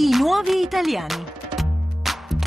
I nuovi italiani.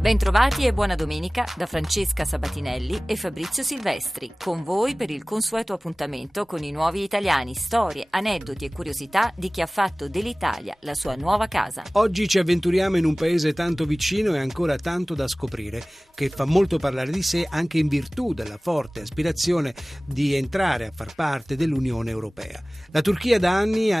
Bentrovati e buona domenica da Francesca Sabatinelli e Fabrizio Silvestri, con voi per il consueto appuntamento con i nuovi italiani, storie, aneddoti e curiosità di chi ha fatto dell'Italia la sua nuova casa. Oggi ci avventuriamo in un paese tanto vicino e ancora tanto da scoprire, che fa molto parlare di sé anche in virtù della forte aspirazione di entrare a far parte dell'Unione Europea. La Turchia da anni ha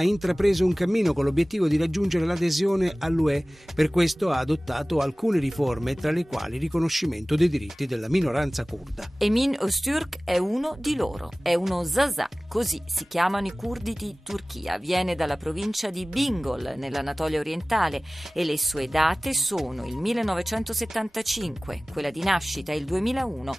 intrapreso un cammino con l'obiettivo di raggiungere l'adesione all'UE, per questo ha adottato alcune riforme norme tra le quali il riconoscimento dei diritti della minoranza curda. Emin Öztürk è uno di loro, è uno Zaza, così si chiamano i curdi di Turchia, viene dalla provincia di Bingol nell'Anatolia orientale e le sue date sono il 1975, quella di nascita, e il 2001,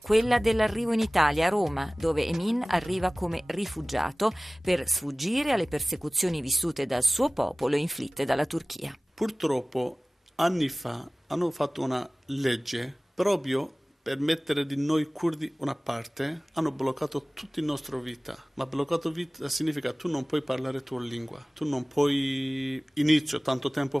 quella dell'arrivo in Italia a Roma, dove Emin arriva come rifugiato per sfuggire alle persecuzioni vissute dal suo popolo inflitte dalla Turchia. Purtroppo anni fa hanno fatto una legge proprio per mettere di noi curdi una parte, hanno bloccato tutta la nostra vita. Ma bloccato vita significa tu non puoi parlare tua lingua, tu non puoi, inizio tanto tempo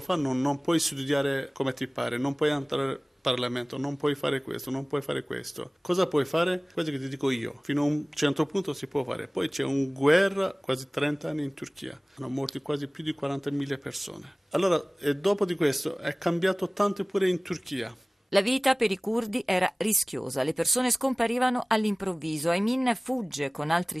fa, non, non puoi studiare come ti pare, non puoi entrare Parlamento, non puoi fare questo, non puoi fare questo. Cosa puoi fare? Questo che ti dico io. Fino a un certo punto si può fare. Poi c'è una guerra, quasi 30 anni in Turchia. Sono morti quasi più di 40.000 persone. Allora, e dopo di questo è cambiato tanto pure in Turchia. La vita per i curdi era rischiosa, le persone scomparivano all'improvviso. Aymin fugge con altri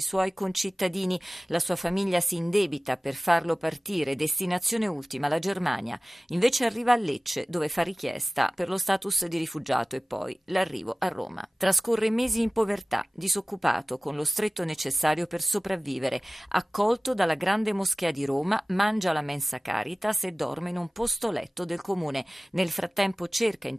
suoi concittadini, la sua famiglia si indebita per farlo partire, destinazione ultima la Germania. Invece arriva a Lecce, dove fa richiesta per lo status di rifugiato e poi l'arrivo a Roma. Trascorre mesi in povertà, disoccupato, con lo stretto necessario per sopravvivere. Accolto dalla grande moschea di Roma, mangia la mensa caritas e dorme in un posto letto del comune. Nel frattempo cerca in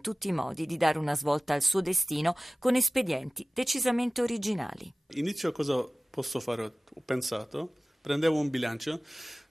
tutti i modi modi di dare una svolta al suo destino con espedienti decisamente originali. Inizio cosa posso fare? Ho pensato, prendevo un bilancio,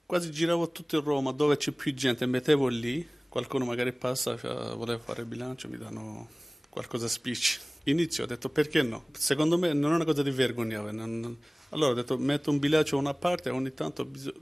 quasi giravo tutto in Roma dove c'è più gente, mettevo lì, qualcuno magari passa, cioè, voleva fare il bilancio, mi danno qualcosa spicci. Inizio, ho detto perché no? Secondo me non è una cosa di vergogna. Allora ho detto metto un bilancio da una parte e ogni tanto bisogna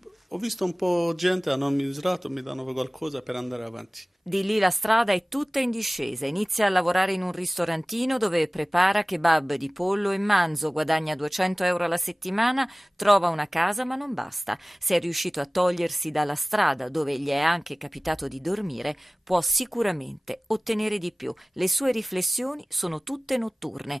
ho visto un po' gente, hanno misurato, mi danno qualcosa per andare avanti. Di lì la strada è tutta in discesa. Inizia a lavorare in un ristorantino dove prepara kebab di pollo e manzo, guadagna 200 euro alla settimana, trova una casa ma non basta. Se è riuscito a togliersi dalla strada dove gli è anche capitato di dormire, può sicuramente ottenere di più. Le sue riflessioni sono tutte notturne.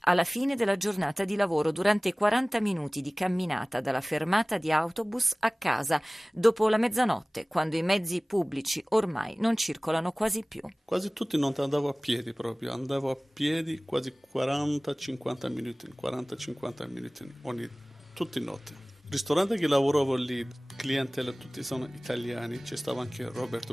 Alla fine della giornata di lavoro, durante i 40 minuti di camminata dalla fermata di autobus a casa, dopo la mezzanotte, quando i mezzi pubblici ormai non circolano circolano quasi più. Quasi tutti non andavo a piedi proprio, andavo a piedi quasi 40-50 minuti, 40-50 minuti ogni, tutte notte. Ristorante che lavoravo lì, clientela tutti sono italiani, c'è stava anche Roberto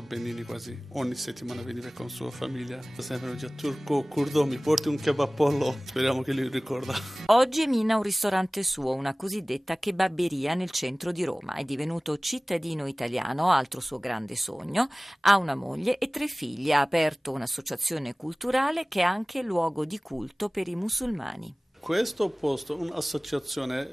Benini quasi ogni settimana veniva con sua famiglia, sempre già turco, curdo, mi porti un kebab pollo, speriamo che lui ricorda. Oggi Emina ha un ristorante suo, una cosiddetta kebabberia nel centro di Roma, è divenuto cittadino italiano, altro suo grande sogno, ha una moglie e tre figli, ha aperto un'associazione culturale che è anche luogo di culto per i musulmani. Questo posto, un'associazione,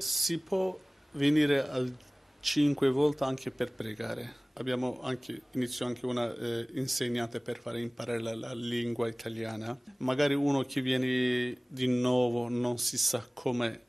si può venire al cinque volte anche per pregare. Abbiamo anche, inizio anche una eh, insegnante per fare imparare la, la, lingua italiana. Magari uno che viene di nuovo non si sa come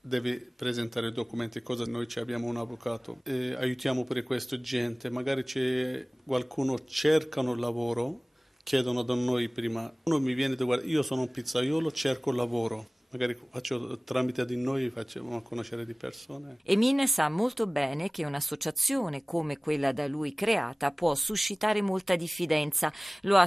deve presentare documenti, cosa noi ci abbiamo un avvocato. Eh, aiutiamo per questo gente, magari c'è qualcuno cercano lavoro, chiedono da noi prima, uno mi viene da guardare, io sono un pizzaiolo, cerco lavoro magari faccio, tramite di noi facciamo conoscere di persone. Emine sa molto bene che un'associazione come quella da lui creata può suscitare molta diffidenza. Lo ha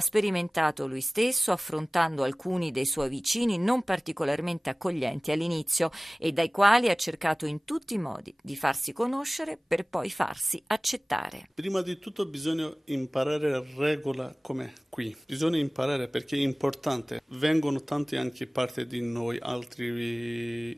sperimentato lui stesso affrontando alcuni dei suoi vicini non particolarmente accoglienti all'inizio e dai quali ha cercato in tutti i modi di farsi conoscere per poi farsi accettare. Prima di tutto bisogna imparare la regola come qui. Bisogna imparare perché è importante. Vengono tanti anche parte di noi, altre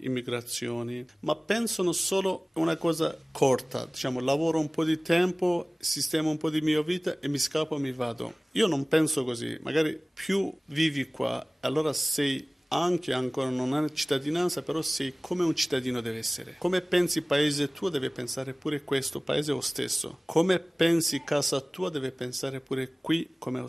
immigrazioni, ma pensano solo a una cosa corta, diciamo, lavoro un po' di tempo, sistemo un po' di mia vita e mi scappo e mi vado. Io non penso così, magari più vivi qua, allora sei anche ancora non hai cittadinanza, però sei come un cittadino deve essere. Come pensi paese tuo deve pensare pure questo, paese lo stesso. Come pensi casa tua deve pensare pure qui come lo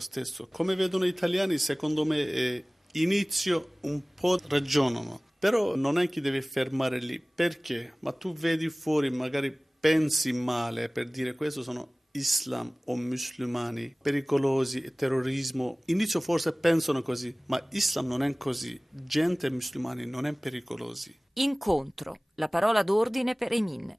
stesso. Come vedono gli italiani, secondo me è inizio un po' ragionano, però non è che deve fermare lì. Perché? Ma tu vedi fuori, magari pensi male per dire questo sono Islam o musulmani pericolosi, terrorismo. Inizio forse pensano così, ma Islam non è così. Gente musulmani non è pericolosi. Incontro, la parola d'ordine per Emin,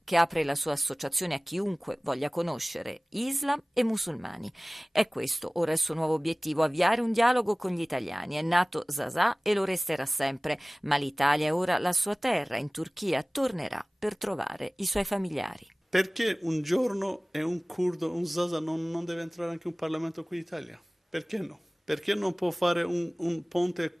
che apre la sua associazione a chiunque voglia conoscere Islam e musulmani. È questo ora il suo nuovo obiettivo, avviare un dialogo con gli italiani. È nato Zazà e lo resterà sempre, ma l'Italia è ora la sua terra, in Turchia tornerà per trovare i suoi familiari. Perché un giorno è un curdo, un Zaza, non, non deve entrare anche un Parlamento qui in Italia? Perché no? Perché non può fare un, un ponte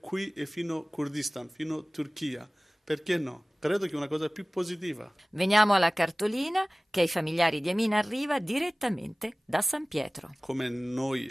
qui e fino a Kurdistan, fino a Turchia? Perché no? Credo che è una cosa più positiva. Veniamo alla cartolina che ai familiari di Amin arriva direttamente da San Pietro. Come noi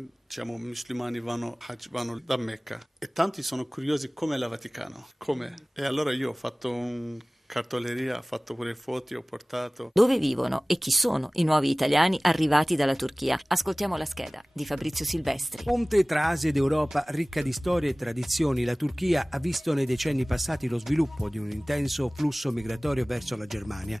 diciamo, musulmani vanno, vanno da Mecca e tanti sono curiosi come la Vaticano, come. E allora io ho fatto un cartoleria, ha fatto pure foto, ho portato. Dove vivono e chi sono i nuovi italiani arrivati dalla Turchia? Ascoltiamo la scheda di Fabrizio Silvestri. Ponte tra Asia ed Europa, ricca di storie e tradizioni, la Turchia ha visto nei decenni passati lo sviluppo di un intenso flusso migratorio verso la Germania.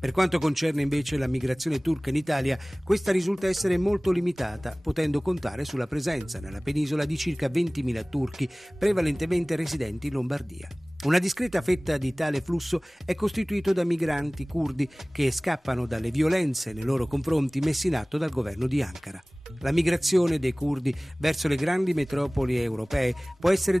Per quanto concerne invece la migrazione turca in Italia, questa risulta essere molto limitata, potendo contare sulla presenza nella penisola di circa 20.000 turchi, prevalentemente residenti in Lombardia. Una discreta fetta di tale flusso è costituito da migranti curdi che scappano dalle violenze nei loro confronti messe in atto dal governo di Ankara. La migrazione dei curdi verso le grandi metropoli europee può essere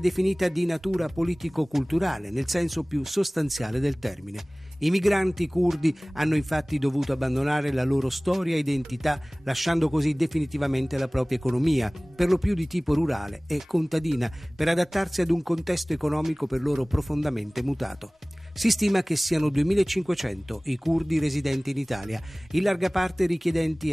definita di natura politico-culturale nel senso più sostanziale del termine. I migranti curdi hanno infatti dovuto abbandonare la loro storia e identità, lasciando così definitivamente la propria economia, per lo più di tipo rurale e contadina, per adattarsi ad un contesto economico per loro profondamente mutato. Si stima che siano 2.500 i curdi residenti in Italia, in larga parte richiedenti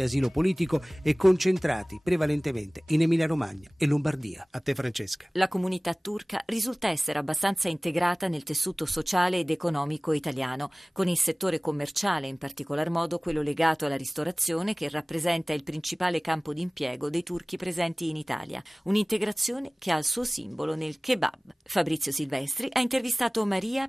asilo politico e concentrati prevalentemente in Emilia-Romagna e Lombardia. A te Francesca. La comunità turca risulta essere abbastanza integrata nel tessuto sociale ed economico italiano, con il settore commerciale, in particolar modo quello legato alla ristorazione che rappresenta il principale campo d'impiego dei turchi presenti in Italia. Un'integrazione che ha il suo simbolo nel kebab. Fabrizio Silvestri ha intervistato Maria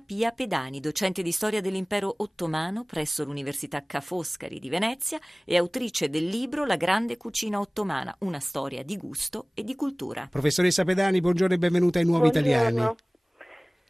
Pia Pedani Giordani, docente di storia dell'impero ottomano presso l'Università Ca' Foscari di Venezia e autrice del libro La grande cucina ottomana, una storia di gusto e di cultura. Professoressa Pedani, buongiorno e benvenuta ai Nuovi buongiorno. Italiani.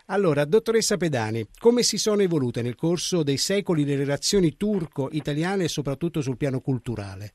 Allora, dottoressa Pedani, come si sono evolute nel corso dei secoli le relazioni turco-italiane, soprattutto sul piano culturale?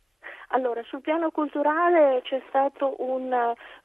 Allora, sul piano culturale c'è stato un,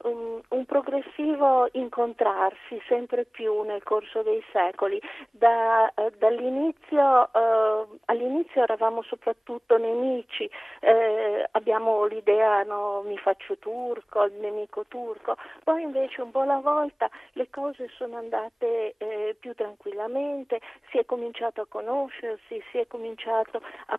un, un, progressivo incontrarsi sempre più nel corso dei secoli. Da, eh, dall'inizio, eh, all'inizio eravamo soprattutto nemici, eh, abbiamo l'idea no, mi faccio turco, il nemico turco, poi invece un po' alla volta le cose sono andate eh, più tranquillamente, si è cominciato a conoscersi, si è cominciato a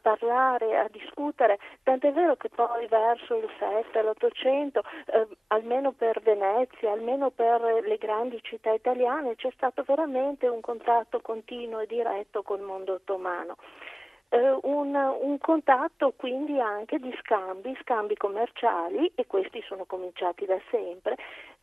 parlare, a discutere, tant'è vero che poi verso il 7, l'800, eh, almeno per Venezia, almeno per le grandi città italiane, c'è stato veramente un contatto continuo e diretto col mondo ottomano. Eh, un, un, contatto quindi anche di scambi, scambi commerciali e questi sono cominciati da sempre,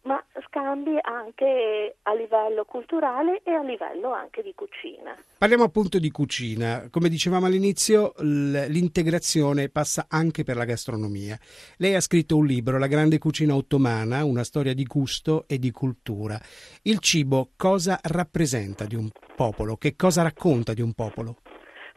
ma scambi anche a livello culturale e a livello anche di cucina. Parliamo appunto di cucina. Come dicevamo all'inizio, l'integrazione passa anche per la gastronomia. Lei ha scritto un libro, La grande cucina ottomana, una storia di gusto e di cultura. Il cibo cosa rappresenta di un popolo? Che cosa racconta di un popolo?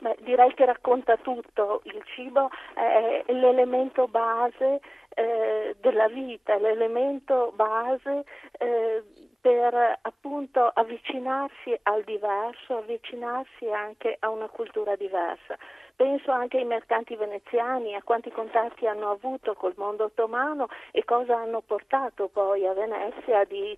Beh, direi che racconta tutto, il cibo è l'elemento base eh, della vita, l'elemento base eh, per appunto avvicinarsi al diverso, avvicinarsi anche a una cultura diversa. Penso anche ai mercanti veneziani, a quanti contatti hanno avuto col mondo ottomano e cosa hanno portato poi a Venezia di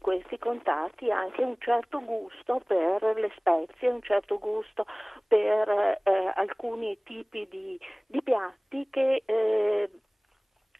questi contatti, anche un certo gusto per le spezie, un certo gusto per eh, alcuni tipi di, di piatti che eh,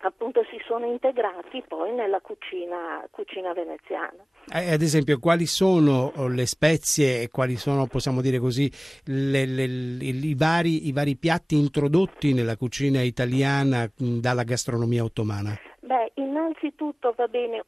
appunto si sono integrati poi nella cucina, cucina veneziana. Eh, ad esempio, quali sono oh, le spezie e quali sono, possiamo dire così, le, le, le, i, vari, i vari piatti introdotti nella cucina italiana dalla gastronomia ottomana? Beh, innanzitutto va bene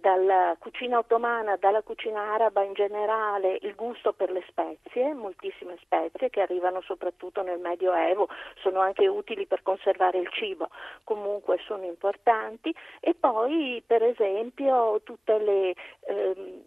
dalla cucina ottomana, dalla cucina araba in generale, il gusto per le spezie, moltissime spezie che arrivano soprattutto nel Medioevo, sono anche utili per conservare il cibo, comunque sono importanti. E poi per esempio tutte le, ehm,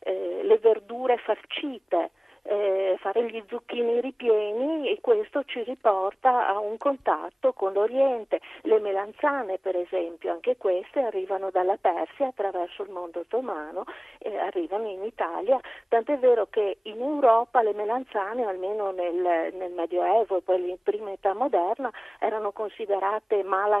eh, le verdure farcite eh, fare gli zucchini ripieni e questo ci riporta a un contatto con l'Oriente. Le melanzane, per esempio, anche queste arrivano dalla Persia attraverso il mondo ottomano e arrivano in Italia, tant'è vero che in Europa le melanzane, almeno nel, nel Medioevo e poi in prima età moderna, erano considerate mala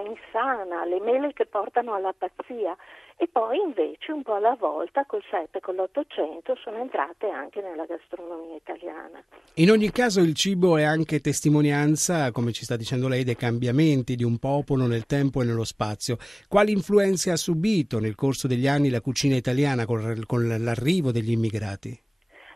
insana, le mele che portano alla pazzia. E poi invece un po' alla volta col 7 e con l'800 sono entrate anche nella gastronomia italiana. In ogni caso il cibo è anche testimonianza, come ci sta dicendo lei, dei cambiamenti di un popolo nel tempo e nello spazio. Quali influenze ha subito nel corso degli anni la cucina italiana con, con l'arrivo degli immigrati?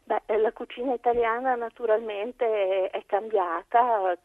Beh, la cucina italiana naturalmente è cambiata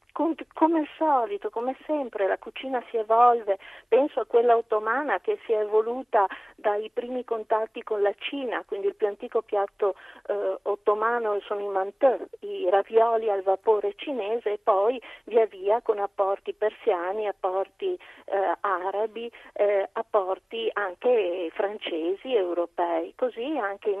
come al solito, come sempre, la cucina si evolve, penso a quella ottomana che si è evoluta dai primi contatti con la Cina, quindi il più antico piatto eh, ottomano sono i mantè, i ravioli al vapore cinese e poi via via con apporti persiani, apporti eh, arabi, eh, apporti anche francesi, europei. Così anche in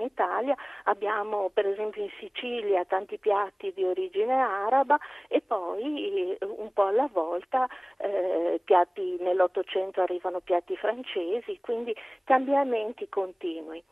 Italia abbiamo per esempio in Sicilia tanti piatti di origine araba e poi un po' alla volta eh, piatti, nell'Ottocento arrivano piatti francesi, quindi cambiamenti continui.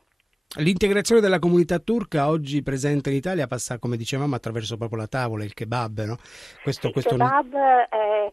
L'integrazione della comunità turca oggi presente in Italia passa, come dicevamo, attraverso proprio la tavola, il kebab, no? Questo, il questo kebab non... è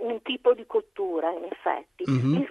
un tipo di cottura, in effetti. Mm-hmm.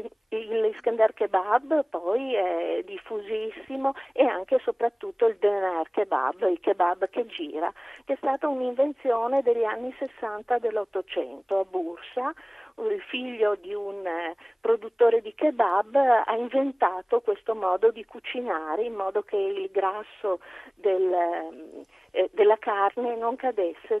L'Iskender kebab poi è diffusissimo e anche e soprattutto il dener kebab, il kebab che gira, che è stata un'invenzione degli anni 60 dell'Ottocento a Bursa il figlio di un eh, produttore di kebab ha inventato questo modo di cucinare in modo che il grasso del, eh, della carne non cadesse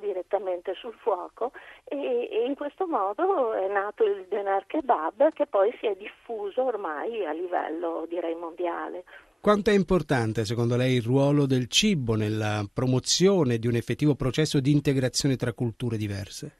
direttamente sul fuoco e, e, in questo modo è nato il denar kebab che poi si è diffuso ormai a livello direi mondiale. Quanto è importante secondo lei il ruolo del cibo nella promozione di un effettivo processo di integrazione tra culture diverse?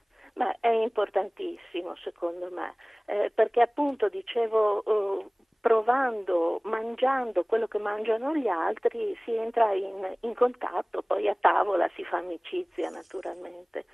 Importantissimo secondo me, eh, perché appunto dicevo, eh, provando, mangiando quello che mangiano gli altri, si entra in, in contatto, poi a tavola si fa amicizia naturalmente.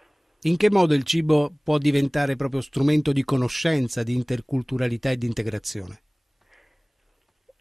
In che modo il cibo può diventare proprio strumento di conoscenza, di interculturalità e di integrazione?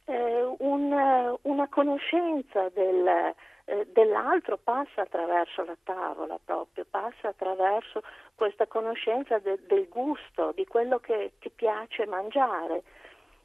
Eh, un, una conoscenza del, eh, dell'altro passa attraverso la tavola proprio, passa attraverso questa conoscenza de, del gusto, di quello che, che piace mangiare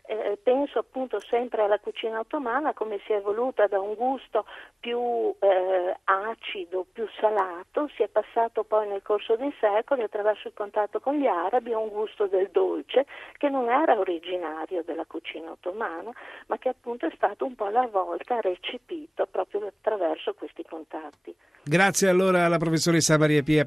eh, penso appunto sempre alla cucina ottomana come si è evoluta da un gusto più eh, acido, più salato, si è passato poi nel corso dei secoli attraverso il contatto con gli arabi a un gusto del dolce che non era originario della cucina ottomana ma che appunto è stato un po' alla volta recepito proprio attraverso questi contatti. Grazie allora alla professoressa Maria Pia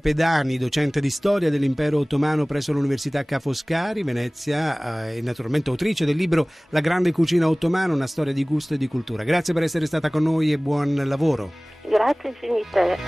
Pedani, docente di storia dell'impero ottomano presso l'Università Ca' Foscari, Venezia, eh, e naturalmente autrice del libro La grande cucina ottomana, una storia di gusto e di cultura. Grazie per essere stata con noi e buon lavoro. Grazie infinite.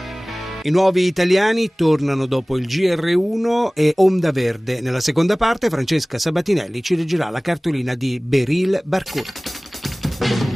I nuovi italiani tornano dopo il GR1 e Onda Verde. Nella seconda parte Francesca Sabatinelli ci leggerà la cartolina di Beril Barcourt.